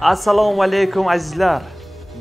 assalomu alaykum azizlar.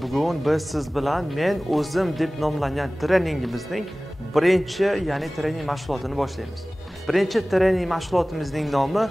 Bugun biz siz bilan men o'zim deb nomlangan treningimizning birinchi ya'ni trening mashg'ulotini boshlaymiz. Birinchi trening mashg'ulotimizning nomi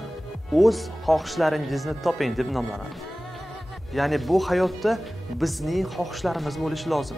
o'z xohishlaringizni toping deb nomlanadi. Ya'ni bu hayotda bizning xohishlarimiz bo'lishi lozim?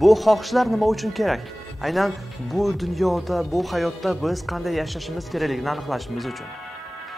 Bu xohishlar nima uchun kerak? Aynan bu dunyoda bu hayotda biz qanday yashashimiz kerakligini aniqlashimiz uchun.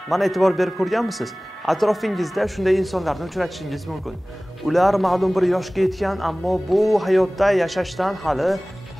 Mana e'tibor berib ko'rganmisiz? Atrofingizda shunday insonlarni uchratishingiz mumkin. Ular ma'lum bir yoshga yetgan ammo bu hayotda yashashdan hali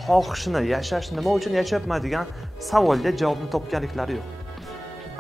xohishini yashash nima uchun yashayapman degan savolga javobni topganliklari yo'q.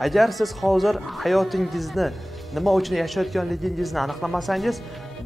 Agar siz hozir hayotingizni nima uchun yashayotganligingizni aniqlamasangiz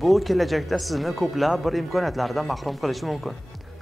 bu kelajakda sizni ko'plab bir imkoniyatlardan mahrum qilishi mumkin.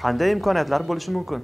Qanday imkoniyatlar bo'lishi mumkin?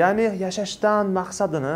Ya'ni yashashdan maqsadini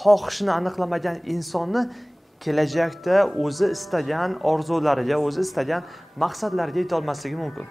xohishini aniqlamagan insonni kelajakda o'zi istagan orzulariga o'zi istagan maqsadlariga yetolmasligi mumkin.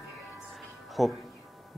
Ho'p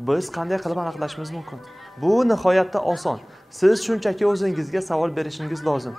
biz qanday qilib aniqlashimiz mumkin? Bu nihoyatda oson. Siz shunchaki o'zingizga savol berishingiz lozim.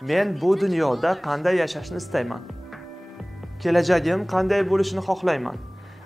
Men bu dunyoda qanday yashashni istayman. Kelajagim qanday bo'lishini xohlayman.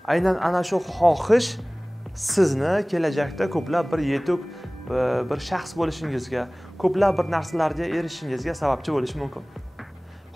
Aynan ana shu xohish sizni kelajakda ko'plab bir yetuk bir shaxs bo'lishingizga ko'plab bir narsalarga erishishingizga sababchi bo'lishi mumkin.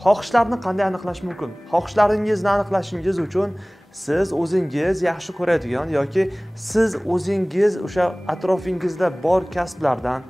Xohishlarni qanday aniqlash mumkin? Xohishlaringizni aniqlashingiz uchun siz o'zingiz yaxshi ko'radigan yoki siz o'zingiz o'sha atrofingizda bor kasblardan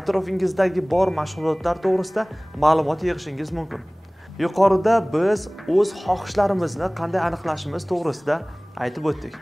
atrofingizdagi bor mashg'ulotlar to'g'risida ma'lumot yig'ishingiz mumkin. Yuqorida biz o'z xohishlarimizni qanday aniqlashimiz to'g'risida aytib o'tdik.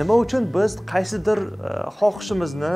Nima uchun biz qaysidir e, xohishimizni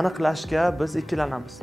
aniqlashga biz ikkilanamiz?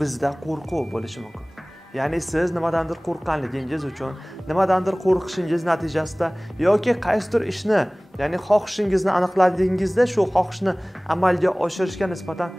Bizda qo'rquv bo'lishi mumkin. Ya'ni siz nimadandir qo'rqqanligingiz uchun nimadandir qo'rqishingiz natijasida yoki qaysidir ishni ya'ni xohishingizni aniqladingizda shu xohishni amalga oshirishga nisbatan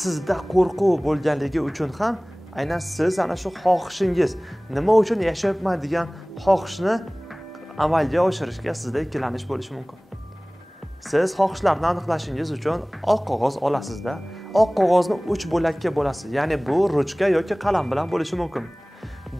sizda qo'rquv bo'lganligi uchun ham aynan siz ana shu xohishingiz nima uchun yashayapman degan xohishni amalga oshirishga sizda ikkilanish bo'lishi mumkin. Siz xohishlarni aniqlashingiz uchun oq qog'oz olasizda oq qog'ozni uch bo'lakka bo'lasiz ya'ni bu ruchka yoki qalam bilan bo'lishi mumkin.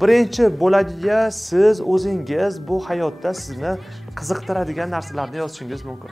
Birinchi bo'lagiga siz o'zingiz bu hayotda sizni qiziqtiradigan narsalarni yozishingiz mumkin.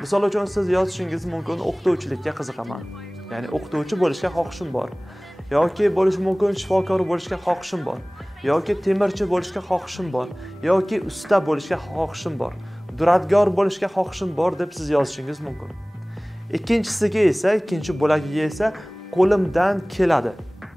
Misol uchun siz yozishingiz mumkin o'qituvchilikka qiziqaman. Ya'ni o'qituvchi bo'lishga xohishim bor. Yoki bo'lishi mumkin shifokor bo'lishga xohishim bor. Yoki temirchi bo'lishga xohishim bor. Yoki usta bo'lishga xohishim bor. Duradgor bo'lishga xohishim bor deb siz yozishingiz mumkin. Ikkinchisiga esa ikkinchi bo'lagiga esa qo'limdan keladi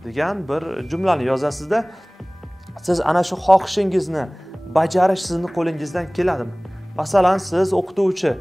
degan bir jumlani yozasizda siz ana shu xohishingizni bajarish sizni qo'lingizdan keladimi? Masalan siz o'qituvchi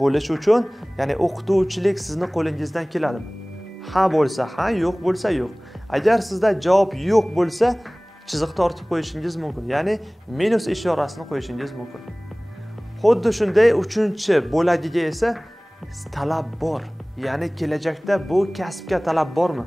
bo'lish uchun ya'ni o'qituvchilik sizni qo'lingizdan keladimi? Ha bo'lsa ha yo'q bo'lsa yo'q. Agar sizda javob yo'q bo'lsa chiziq tortib qo'yishingiz mumkin ya'ni minus ishorasini qo'yishingiz mumkin. Xuddi shunday uchinchi bo'lagiga esa talab bor ya'ni kelajakda bu kasbga talab bormi?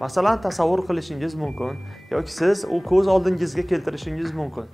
Masalan tasavvur qilishingiz mumkin yoki siz u ko'z oldingizga keltirishingiz mumkin.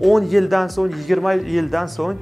o'n yildan so'ng yigirma yildan so'ng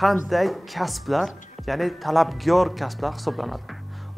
qanday kasblar ya'ni talabgor kasblar hisoblanadi?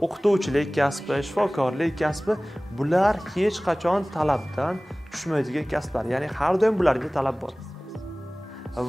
O'qituvchilik kasbi shifokorlik kasbi bular hech qachon talabdan tushmaydigan kasblar. Ya'ni har doim bularga talab bor.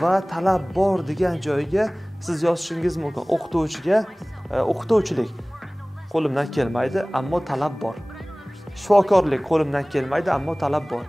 Va talab bor degan joyga siz yozishingiz mumkin. O'qituvchiga e, o'qituvchilik qo'limdan kelmaydi ammo talab bor. Shifokorlik qo'limdan kelmaydi ammo talab bor.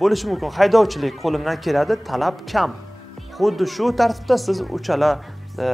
Bo'lishi mumkin haydovchilik qo'limdan keladi talab kam. Xuddi shu tartibda siz uchala e,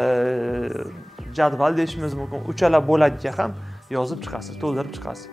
jadval deyishimiz mumkin uchala bo'lagiga ham yozib chiqasiz to'ldirib chiqasiz.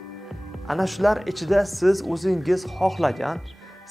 Ana shular ichida siz o'zingiz xohlagan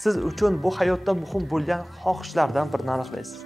siz uchun bu hayotda muhim bo'lgan xohishlardan birini aniqlaysiz.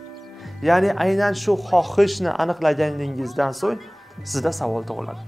Ya'ni aynan shu xohishni aniqlaganingizdan so'ng sizda savol tug'iladi.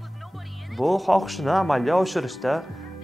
Bu xohishni amalga oshirishda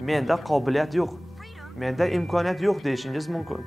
menda qobiliyat yo'q. Menda imkoniyat yo'q deyishingiz mumkin.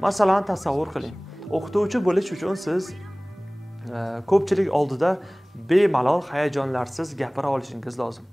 Masalan tasavvur qiling. O'qituvchi bo'lish uchun siz e, ko'pchilik oldida bemalol hayajonlarsiz gapira olishingiz lozim.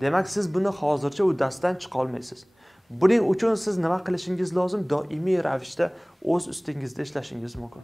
Demak siz buni hozircha uddasidan chiqa olmaysiz. Buning uchun siz nima qilishingiz lozim? Doimiy ravishda o'z ustingizda ishlashingiz mumkin.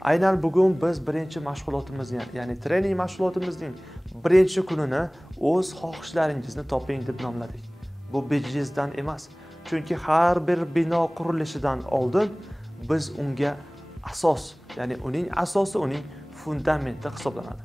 Aynan bugun biz birinchi mashg'ulotimizni ya'ni trening mashg'ulotimizning birinchi kunini o'z xohishlaringizni toping deb nomladik. Bu bejizdan emas. Chunki har bir bino qurilishidan oldin biz unga asos ya'ni uning asosi uning fundamenti hisoblanadi.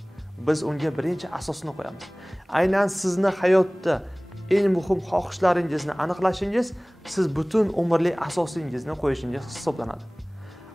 Biz unga birinchi asosni qo'yamiz. Aynan sizni hayotda eng muhim xohishlaringizni aniqlashingiz siz butun umrlik asosingizni qo'yishingiz hisoblanadi.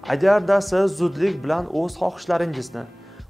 Agarda siz zudlik bilan o'z xohishlaringizni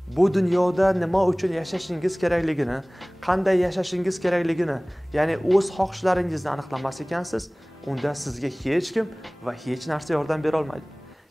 bu dunyoda nima uchun yashashingiz kerakligini qanday yashashingiz kerakligini ya'ni o'z xohishlaringizni aniqlamas ekansiz unda sizga hech kim va hech narsa yordam bera olmaydi.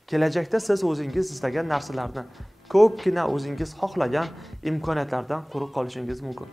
Kelajakda siz o'zingiz istagan narsalarni ko'pgina o'zingiz xohlagan imkoniyatlardan quruq qolishingiz mumkin.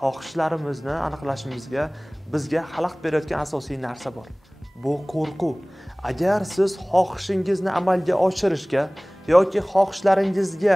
Xohishlarimizni aniqlashimizga bizga xalaqit berayotgan asosiy narsa bor. Bu qo'rquv. Agar siz xohishingizni amalga oshirishga yoki xohishlaringizga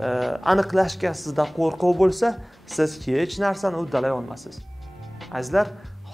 e, aniqlashga sizda qo'rquv bo'lsa siz hech narsani uddalay olmaysiz azizlar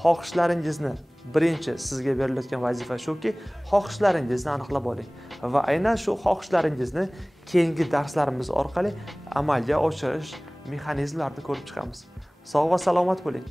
xohishlaringizni birinchi sizga berilayotgan vazifa shuki xohishlaringizni aniqlab oling va aynan shu xohishlaringizni keyingi darslarimiz orqali amalga oshirish mexanizmlarini ko'rib chiqamiz. Sog' va salomat bo'ling.